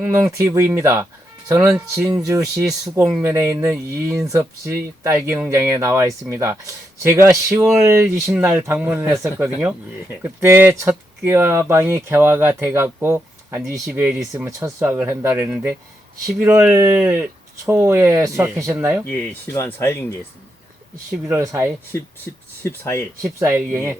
흥농TV입니다. 저는 진주시 수곡면에 있는 이인섭 씨 딸기 농장에 나와 있습니다. 제가 10월 20날 방문을 했었거든요. 예. 그때 첫 기화방이 개화가 돼갖고 한 20여일 있으면 첫 수확을 한다 그랬는데 11월 초에 수확하셨나요? 예, 10한 4일 정도 했습니다. 11월 4일, 10, 10, 14일. 14일경에 예.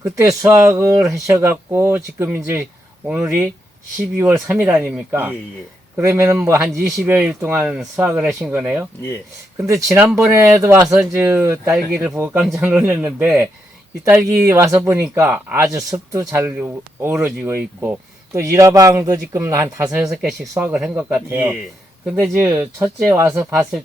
그때 수확을 하셔갖고 지금 이제 오늘이 12월 3일 아닙니까? 예, 예. 그러면은 뭐 한 20여일 동안 수확을 하신 거네요. 예. 근데 지난번에도 와서 이제 딸기를 보고 깜짝 놀랐는데 이 딸기 와서 보니까 아주 습도 잘 어우러지고 있고 또 일화방도 지금 한 다섯 여섯 개씩 수확을 한 것 같아요. 예. 근데 이제 첫째 와서 봤을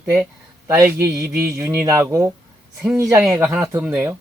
때 딸기 잎이 윤이 나고 생리장애가 하나도 없네요.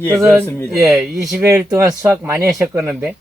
예, 그렇습니다. 예. 예, 20여일 동안 수확 많이 하셨겠는데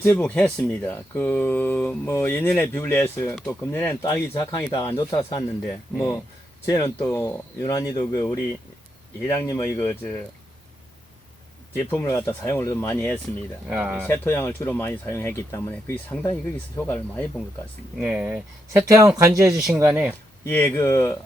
제법 했습니다. 그, 뭐, 예년에 비올레에서 또 금년에는 딸기 작황이 다 안 좋다 샀는데, 뭐, 네. 저는 또, 유난히도 그, 우리 회장님의 이거, 저, 제품을 갖다 사용을 좀 많이 했습니다. 아. 세토양을 주로 많이 사용했기 때문에 그게 상당히 거기서 효과를 많이 본 것 같습니다. 네. 세태양 관주해 주신 거 아니에요? 예, 그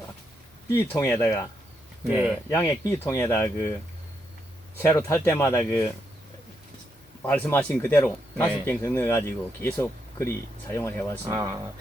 B통에다가 그 네. 양액 B통에다 그 새로 탈 때마다 그 말씀하신 그대로 네. 다섯 병 넣어 가지고 계속 그리 사용을 해왔습니다. 아,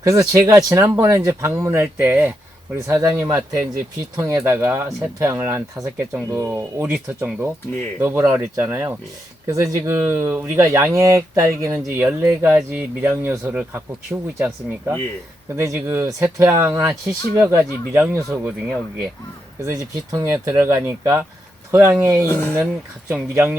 그래서 제가 지난번에 이제 방문할 때 우리 사장님한테 이제 비통에다가 세토양을 한 다섯 개 정도, 5리터 정도 네. 넣어보라 그랬잖아요. 예. 그래서 이제 그 우리가 양액 딸기는 이제 14가지 미량 요소를 갖고 키우고 있지 않습니까? 예. 근데 그 세토양은 한 70여 가지 미량 요소거든요, 그게. 그래서 이제 비통에 들어가니까 토양에 있는 각종 미량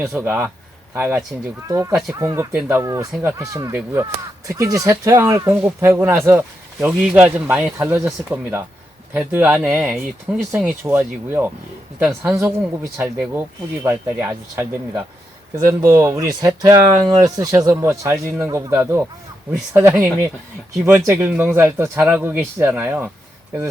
요소가 다 같이 이제 똑같이 공급된다고 생각하시면 되고요. 특히 이제 세토양을 공급하고 나서 여기가 좀 많이 달라졌을 겁니다. 베드 안에 이 통기성이 좋아지고요. 일단 산소 공급이 잘 되고 뿌리 발달이 아주 잘 됩니다. 그래서 뭐 우리 세토양을 쓰셔서 뭐 잘 짓는 것보다도 우리 사장님이 기본적인 농사를 또 잘하고 계시잖아요. 그래서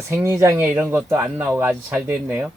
생리장애 이런 것도 안 나오고 아주 잘 됐네요.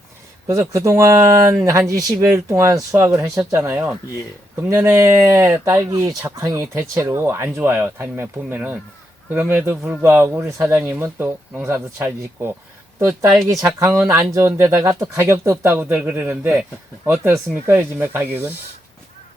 그래서 그동안 한 20여일 동안 수확을 하셨잖아요. 예. 금년에 딸기 작황이 대체로 안 좋아요. 다니면 보면은. 그럼에도 불구하고 우리 사장님은 또 농사도 잘 짓고 또 딸기 작황은 안 좋은데다가 또 가격도 없다고들 그러는데 어떻습니까? 요즘에 가격은?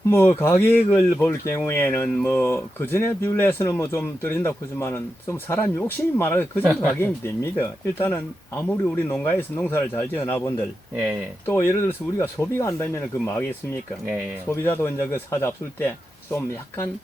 뭐 가격을 볼 경우에는 뭐 그전에 비율에서는 뭐 좀 떨어진다고 하지만은 좀 사람 욕심이 많아서 그 정도 가격이 됩니다. 일단은 아무리 우리 농가에서 농사를 잘 지어 나 본들 예, 예. 또 예를 들어서 우리가 소비가 안 되면 그 뭐하겠습니까? 예, 예. 소비자도 이제 그 사 잡술 때좀 약간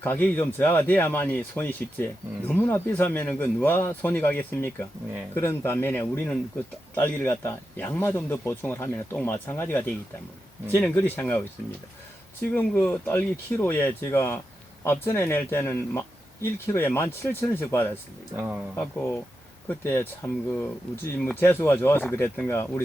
가격이 좀 저하가 돼야만이 손이 쉽지. 음. 너무나 비싸면은 그 누가 손이 가겠습니까? 예. 그런 반면에 우리는 그 따- 딸기를 갖다 양마 좀 더 보충을 하면 또 마찬가지가 되기 때문에 음. 저는 그렇게 생각하고 있습니다. 지금 그 딸기 키로에 제가 앞전에 낼 때는 마- 1kg에 17,000원씩 받았습니다. 어, 갖고 그때 참 그 우지 뭐 재수가 좋아서 그랬던가 우리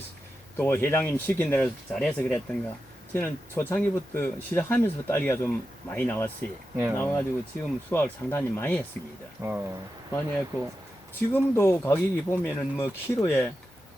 또 회장님 시킨 대로 잘해서 그랬던가 저는 초창기부터 시작하면서 딸기가 좀 많이 나왔어요. 네. 나와가지고 지금 수확을 상당히 많이 했습니다. 어. 많이 했고 지금도 가격이 보면은 뭐 키로에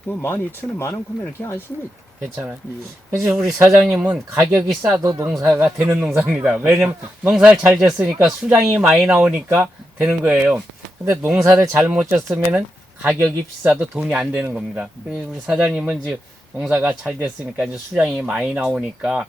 뭐 12,000원 만원 구매는 그냥 안 씁니다. 괜찮아요. 예. 그래서 우리 사장님은 가격이 싸도 농사가 되는 농사입니다. 왜냐면 농사를 잘 졌으니까 수량이 많이 나오니까 되는 거예요. 근데 농사를 잘못 졌으면은 가격이 비싸도 돈이 안 되는 겁니다. 우리 사장님은 이제 농사가 잘 됐으니까 이제 수량이 많이 나오니까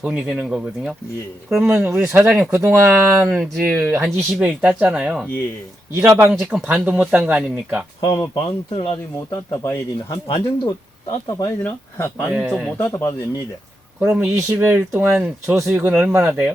돈이 되는 거거든요. 예. 그러면 우리 사장님 그동안 이제 한 20여일 땄잖아요. 예. 일화방 지금 반도 못 딴 거 아닙니까? 한번 반을 아직 못 땄다 봐야 되면 한 반 정도 땄다 봐야 되나? 반도 예. 못 땄다 봐도 됩니다. 그러면 20여일 동안 조수익은 얼마나 돼요?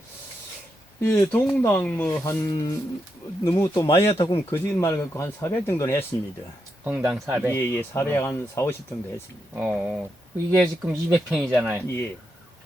예, 동당 뭐 한 너무 또 많이 했다 그러면 거짓말 갖고 한 400 정도는 했습니다. 동당 400. 예, 예, 400 한 4, 50 정도 했습니다. 어, 이게 지금 200평이잖아요. 예.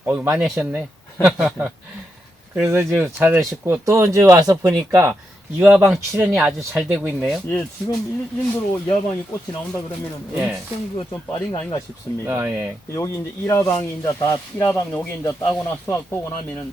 어, 많이 하셨네. 그래서 이제 잘하셨고, 또 이제 와서 보니까 유화방 출연이 아주 잘 되고 있네요. 예, 지금 일- 인도로 이하방이 꽃이 나온다 그러면은 예. 엄청 그좀 빠른 거 아닌가 싶습니다. 아, 예. 여기 이제 일하방이 이제 다 일하방 여기 이제 따거나 수확 보고 나면은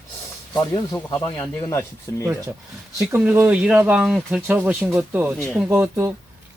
바로 연속 하방이 안 되겠나 싶습니다. 그렇죠. 지금 이거 일화방 들춰보신 것도 예. 지금 그것도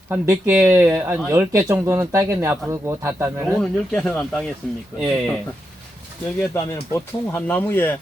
한 몇 개, 한 아니. 10개 정도는 따겠네, 앞으로 그거 다 따면은. 요거는 10개는 안 따겠습니까? 예, 예. 여기에 따면 보통 한 나무에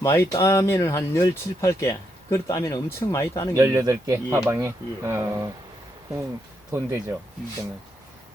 많이 따면은 한 17, 8개. 그걸 따면 엄청 많이 따는 거예요. 18개 예, 화방에. 예. 어, 그럼 돈 되죠. 그러면.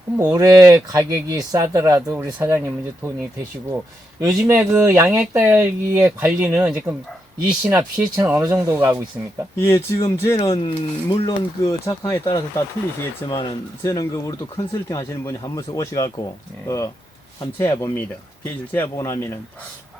그럼 뭐 올해 가격이 싸더라도 우리 사장님은 이제 돈이 되시고 요즘에 그 양액딸기의 관리는 지금 이시나 pH는 어느 정도 가고 있습니까? 예, 지금 저는 물론 그 작황에 따라서 다 틀리시겠지만은 저는 그 우리 또 컨설팅 하시는 분이 한 번씩 오셔갖고 예. 어 한번 재어봅니다. pH를 재어보고 나면은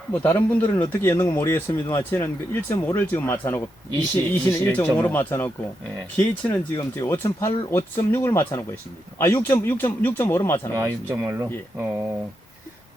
뭐 다른 분들은 어떻게 했는 거 모르겠습니다만 저는 그 1.5를 지금 맞춰놓고 이시, 20, 이시 20는 1.5로 1.5. 맞춰놓고 예. pH는 지금 5.8, 5.6을 맞춰놓고 있습니다. 아 6.6 6.5로 맞춰놓고 아, 있습니다. 6.5로? 예. 어,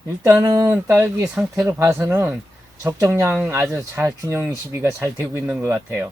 일단은 딸기 상태를 봐서는 적정량 아주 잘 균형 시비가 잘 되고 있는 것 같아요.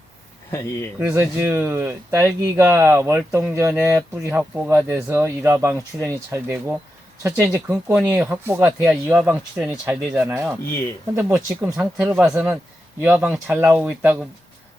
예. 그래서 저 딸기가 월동 전에 뿌리 확보가 돼서 일화방 출현이 잘 되고 첫째 이제 근권이 확보가 돼야 이화방 출현이 잘 되잖아요. 예. 근데 뭐 지금 상태를 봐서는 이화방 잘 나오고 있다고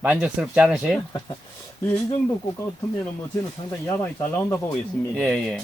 만족스럽지 않으세요? 예, 이 정도 꽃 같으면은 뭐 저는 상당히 야방이 잘 나온다 보고 있습니다. 예, 예.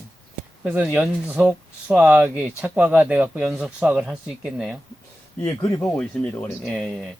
그래서 연속 수확이 착과가 돼갖고 연속 수확을 할 수 있겠네요. 예, 그리 보고 있습니다, 올해. 예, 예.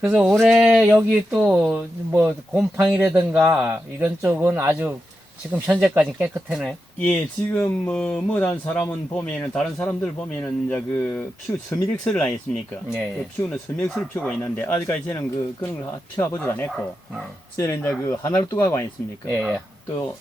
그래서 올해 여기 또 뭐 곰팡이라든가 이런 쪽은 아주 지금 현재까지 깨끗하네요. 예, 지금 뭐 뭐라는 사람은 보면은 다른 사람들 보면은 이제 그 피우 서미렉스를 아니습니까? 예, 예. 그 피우는 서미렉스를 피우고 있는데 아직까지 저는 그 그런 걸 피워보지도 않았고 예, 저는 이제 그 하나루뚜가가 아니습니까? 예. 예. 또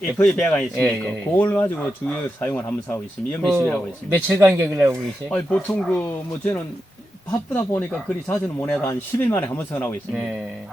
FA 배가 아니습니까? 예, 예, 예. 그걸 가지고 주요 사용을 하면서 하고 있습니다. 연매십이라고 그 있습니다. 며칠 간격이라고 그러시? 아니 보통 그 뭐 저는 바쁘다 보니까 그리 자주는 못 해도 한 10일 만에 한 번씩 하고 있습니다. 네.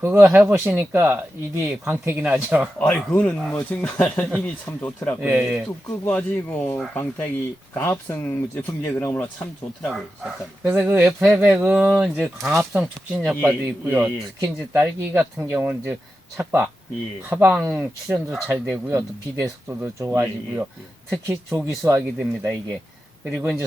그거 해보시니까 입이 광택이 나죠. 아이 그거는 뭐 정말 입이 참 좋더라고요. 예, 예. 뚝 끄고 가지고 강택이 강합성 제품이래 그러므로 참 좋더라고요. 색깔. 그래서 그 FA100은 이제 광합성 촉진 효과도 예, 있고요. 예, 예. 특히 이제 딸기 같은 경우는 이제 착과, 예. 하방 출현도 잘 되고요. 또 비대 속도도 좋아지고요. 예, 예, 특히 조기 수확이 됩니다, 이게. 그리고 이제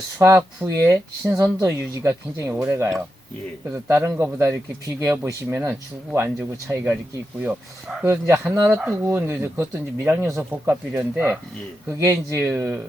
수확 후에 신선도 유지가 굉장히 오래 가요. 예. 그래서 다른 거보다 이렇게 비교해 보시면은 주고 안 주고 차이가 이렇게 있고요. 그래서 이제 하나로 뜨고 이제 그것도 이제 밀양요소 복합 비료인데 예. 그게 이제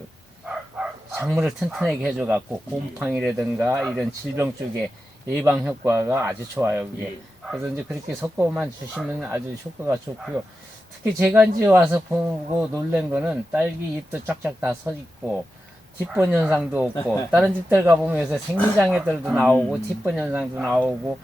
작물을 튼튼하게 해줘 갖고 곰팡이라든가 이런 질병 쪽에 예방 효과가 아주 좋아요. 그게. 예. 그래서 이제 그렇게 섞어만 주시면 아주 효과가 좋고요. 특히 제가 이제 와서 보고 놀란 거는 딸기 잎도 쫙쫙 다 서 있고 뒷번 현상도 없고 다른 집들 가보면 요새 생리장애들도 나오고 뒷번 현상도 나오고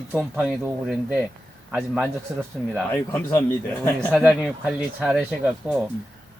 잎곰팡이도 오고 그랬는데 아주 만족스럽습니다. 아유 감사합니다. 우리 사장님이 관리 잘 하셔갖고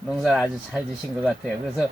농사를 아주 잘 지신 것 같아요. 그래서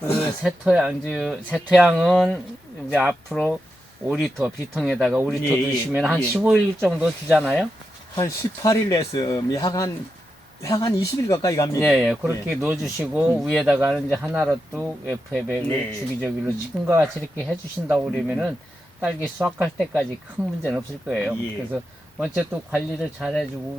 그 새토양, 이제 새토양은 이제 앞으로 5리터, 비통에다가 5리터 예, 예, 두시면 한 예. 15일 정도 주잖아요? 한 18일에서 약한 약 한 20일 가까이 갑니다. 예, 예. 그렇게 넣어주시고, 위에다가는 이제 하나로 또 FF를 네. 주기적으로 지금과 같이 이렇게 해주신다고 그러면은 딸기 수확할 때까지 큰 문제는 없을 거예요. 예. 그래서 먼저 또 관리를 잘 해주고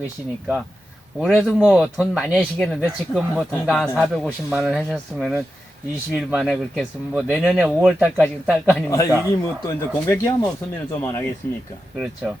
계시니까 올해도 뭐 돈 많이 하시겠는데 지금 뭐 동당 한 450만 원 하셨으면은 20일 만에 그렇게 했으면 뭐 내년에 5월 달까지 딸 거 아닙니까? 아, 이게 뭐또 이제 공백 기한 없으면 좀 안 하겠습니까? 그렇죠.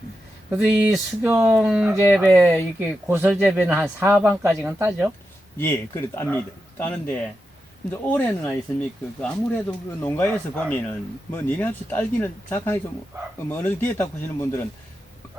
그래서 이 수경 재배, 이게 고설 재배는 한 4반까지는 따죠? 예, 그래 땁니다. 따는데 근데 올해는 아니습니까? 그 아무래도 그 농가에서 보면은 뭐 니네 없이 딸기는 작황이 좀 뭐 어느 뒤에 딱 보시는 분들은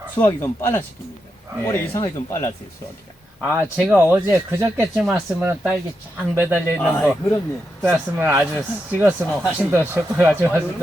수확이 좀 빨라집니다. 네. 올해 이상하게 좀 빨랐어요 수확이가. 아, 제가 어제 그저께쯤 왔으면 딸기 쫙 매달려 있는 아, 거 그럼요. 땄으면 아주 찍었으면 훨씬 더 효과가 좋았을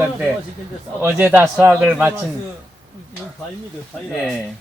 싸- 어제 다 수확을 싸우고 마친 와서 이 과일입니다, 과일. 예.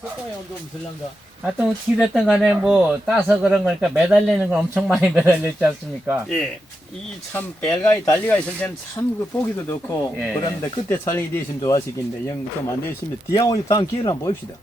석방에 좀 들란가. 하여튼 어떻게 됐든 간에 뭐 따서 그런 거니까 매달리는 건 엄청 많이 매달려 있지 않습니까? 예, 이 참 벨가이 달리가 있을 때는 참 그 보기도 좋고 예. 그런데 그때 촬영이 되시면 좋아하시겠는데 영좀안 되시면 뒤하고 다음 기회를 한번 봅시다.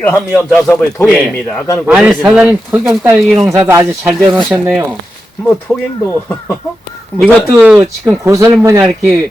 한번 잡숴봐요. 토경입니다. 아까는 아니 고생했지만 사장님 토경 딸기 농사도 아주 잘 되놓으셨네요. 뭐 토경도 이것도 지금 고설 뭐냐 이렇게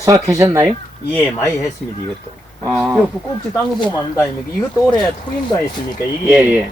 수확하셨나요? 예 많이 했습니다 이것도. 아, 이거 그 꼭지 딴거 보면 안다 아닙니까? 이것도 올해 토경도 아니습니까? 이게 예, 예.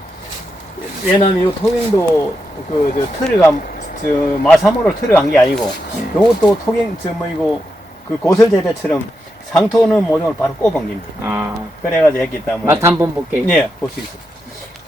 왜냐면 이 토경도 그저 틀어가 저 마사모를 틀어간 게 아니고 요것도 토경 저뭐 이거 그 고설 재배처럼 상토는 모종을 바로 꼽은 겁니다. 아, 그래가지고 했기 때문에. 맛 한번 볼게요. 네, 보시죠.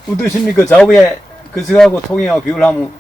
어떠십니까? 좌우에 그스하고 통영하고 비교하면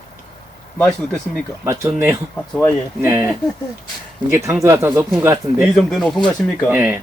맛이 어떻습니까? 맛 좋네요. 아, 좋아요. 네. 이게 당도가 더 높은 것 같은데. 좀더 높은 것 같습니까? 예.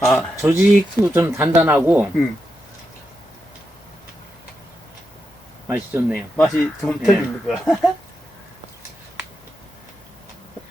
아, 조직도 좀 단단하고 음, 맛이 좋네요. 맛이 좀 예. 틀립니다.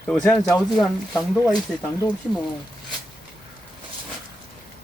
요새는 좌우지간 당도가 있어요. 당도 없이 뭐,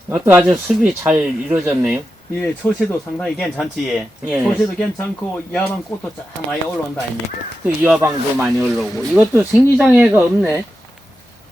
이것도 아주 수비 잘 이루어졌네요. 예, 초세도 상당히 괜찮지, 예. 예. 초세도 괜찮고, 야방 꽃도 쫙 많이 올라온다, 아닙니까? 또 유화방도 많이 올라오고 이것도 생리장애가 없네.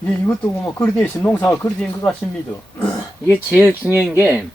예, 이것도 뭐, 그렇게 신농사가 그렇게 된것 같습니다. 이게 제일 중요한 게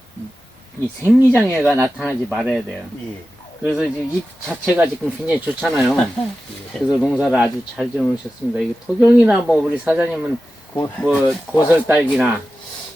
이 생리장애가 나타나지 말아야 돼요. 예. 그래서 이제 잎 자체가 지금 굉장히 좋잖아요. 그래서 농사를 아주 잘 지어놓으셨습니다. 이게 토경이나 뭐 우리 사장님은 고, 뭐 고설 딸기나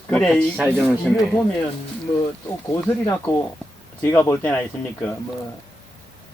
뭐 그래, 같이 이, 잘 이거. 보면, 뭐, 또 고설이라고 제가 볼 때나 있습니까? 뭐,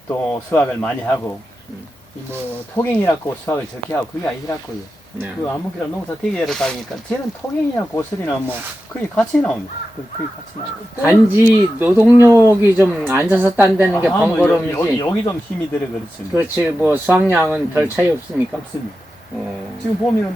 또 수확을 많이 하고, 음. 이 뭐, 토경이라고 수확을 적게 하고, 그게 아니라고요. 네. 그 아무기나 농사 되게 하러 다니까, 쟤는 토경이나 고설이나 뭐, 거의 같이 나옵니다. 거의, 같이 나와요. 단지 노동력이 좀 앉아서 딴다는 게 아, 뭐 번거로움이지. 여기, 여기 좀 힘이 들어 그렇지. 그렇지 뭐 수확량은 별 차이 없으니까. 없습니다. 어, 지금 보면은,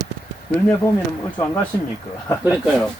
열매 보면은 얼추 안 가십니까? 그러니까요.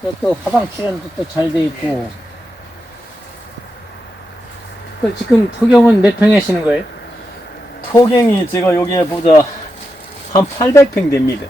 또, 또 화방 출연도 또 잘 돼 있고. 그 지금 토경은 몇 평 하시는 거예요? 토경이 제가 여기에 보자, 한 800평 됩니다.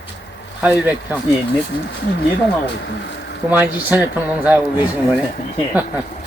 800평. 예, 네, 이 내동하고 있습니다. 그럼 한 2천여 평 농사하고 계시는 거네? 예.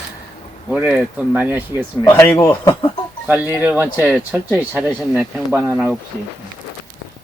올해 돈 많이 하시겠습니다. 아이고. 관리를 원체 철저히 잘하셨네. 평반 하나 없이.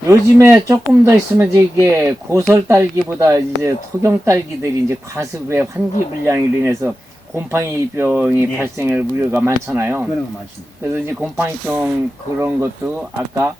요즘에 조금 더 있으면 이제 이게 고설 딸기보다 이제 토경 딸기들이 이제 과습의 환기 불량으로 인해서 곰팡이병이 예. 발생할 우려가 많잖아요. 그런 거 많습니다. 그래서 이제 곰팡이병 그런 것도 아까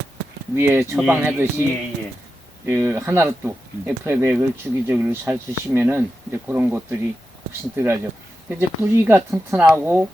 위에 처방하듯이 예, 예, 예. 그 하나로 또 음. FF액을 주기적으로 잘 주시면은 이제 그런 것들이 훨씬 덜하죠. 근데 이제 뿌리가 튼튼하고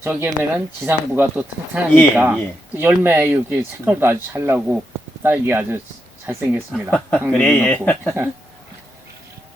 저기면은 지상부가 또 튼튼하니까 예, 예. 또 열매 이렇게 색깔도 아주 잘 나고 딸기 아주 잘생겼습니다. 그래, 예.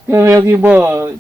그 여기 뭐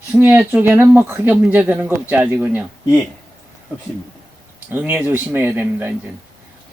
충해 쪽에는 뭐 크게 문제되는 거 없지 아직은요. 예. 없습니다. 응애 조심해야 됩니다 이제.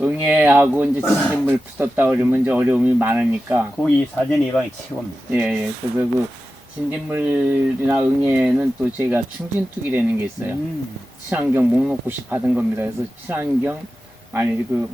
응애하고 이제 진딧물 붙었다 그러면 이제 어려움이 많으니까 거기 사전 예방이 최고입니다. 예, 예. 그래서 그 진딧물이나 응애는 또 제가 충진뚝이라는 게 있어요. 음. 친환경 목록고시 받은 겁니다. 그래서 친환경 아니 그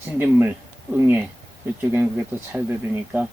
진딧물, 응애 이쪽에는 그게 또 잘 들으니까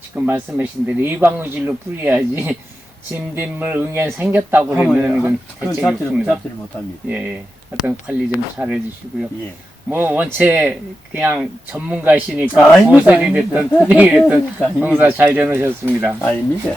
지금 말씀하신 대로 예방의질로 뿌려야지 진딧물, 응애 생겼다고 그러면 그건 그건 대책이 잡지를, 없습니다. 잡지를 못합니다. 예, 예. 어떤 관리 좀 잘 해주시고요. 예. 뭐 원체 그냥 전문가시니까 아닙니다, 고설이 아닙니다. 됐든 토종이 됐든 아닙니다. 농사 잘 지어놓으셨습니다. 아닙니다.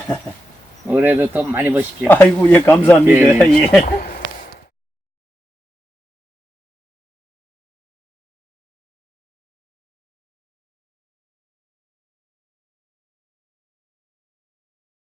올해도 돈 많이 버십시오. 아이고, 예, 감사합니다. 예, 예.